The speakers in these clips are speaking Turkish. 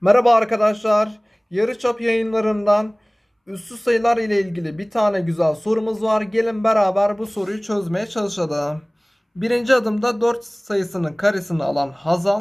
Merhaba arkadaşlar. Yarıçap yayınlarından üssü sayılar ile ilgili bir tane güzel sorumuz var. Gelin beraber bu soruyu çözmeye çalışalım. Birinci adımda 4 sayısının karesini alan Hazal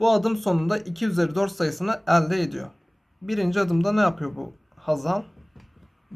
bu adım sonunda 2 üzeri 4 sayısını elde ediyor. Birinci adımda ne yapıyor bu Hazal?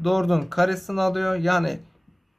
4'ün karesini alıyor. Yani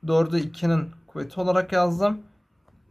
4'ü 2'nin kuvveti olarak yazdım.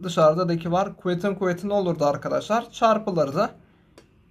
Dışarıda da 2 var. Kuvvetin kuvveti ne olurdu arkadaşlar? Çarpılırdı.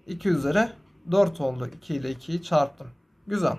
2 üzeri 4 oldu. 2 ile 2'yi çarptım. Güzel.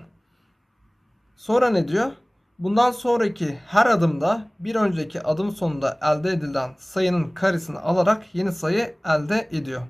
Sonra ne diyor? Bundan sonraki her adımda bir önceki adım sonunda elde edilen sayının karesini alarak yeni sayı elde ediyor.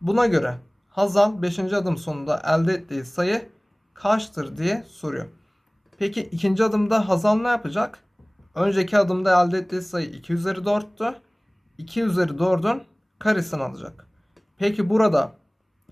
Buna göre Hazal 5. adım sonunda elde ettiği sayı kaçtır diye soruyor. Peki ikinci adımda Hazal ne yapacak? Önceki adımda elde ettiği sayı 2 üzeri 4'tü. 2 üzeri 4'ün karesini alacak. Peki burada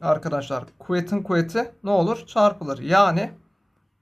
arkadaşlar kuvvetin kuvveti ne olur? Çarpılır. Yani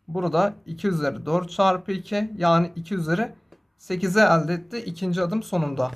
burada 2 üzeri 4 çarpı 2 yani 2 üzeri 8'e elde etti ikinci adım sonunda.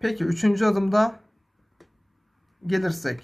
Peki üçüncü adımda gelirsek.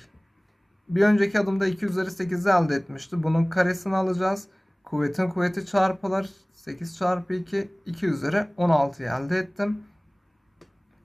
Bir önceki adımda 2 üzeri 8'i elde etmişti. Bunun karesini alacağız. Kuvvetin kuvveti çarpılır. 8 çarpı 2 2 üzeri 16'yı elde ettim.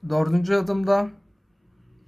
Dördüncü adımda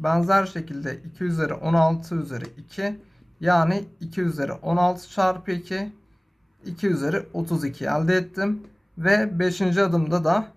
benzer şekilde 2 üzeri 16 üzeri 2 yani 2 üzeri 16 çarpı 2 2 üzeri 32 elde ettim. Ve 5. adımda da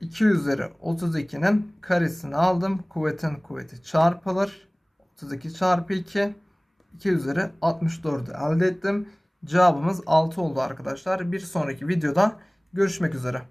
2 üzeri 32'nin karesini aldım. Kuvvetin kuvveti çarpılır. 32 çarpı 2 2 üzeri 64'ü elde ettim. Cevabımız 6 oldu arkadaşlar. Bir sonraki videoda görüşmek üzere.